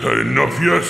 Had enough yet?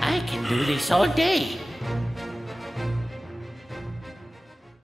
I can do this all day.